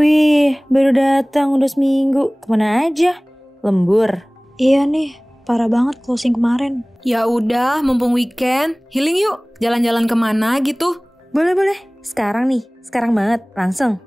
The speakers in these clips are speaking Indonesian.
Wih, baru datang udah seminggu. Ke mana aja? Lembur. Iya nih, parah banget closing kemarin. Ya udah, mumpung weekend, healing yuk. Jalan-jalan ke mana gitu. Boleh-boleh. Sekarang nih, sekarang banget, langsung.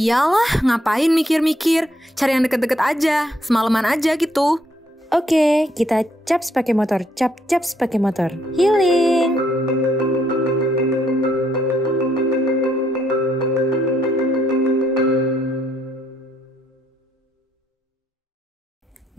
Iyalah, ngapain mikir-mikir? Cari yang deket-deket aja, semalaman aja gitu. Oke, kita caps pakai motor, cap caps pakai motor. Healing.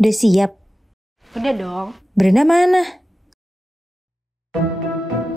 Udah siap? Udah dong. Brenda mana?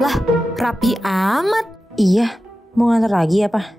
Lah, rapi amat. Iya, mau ngantor lagi apa?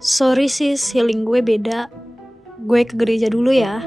Sorry sis, healing gue beda. Gue ke gereja dulu ya.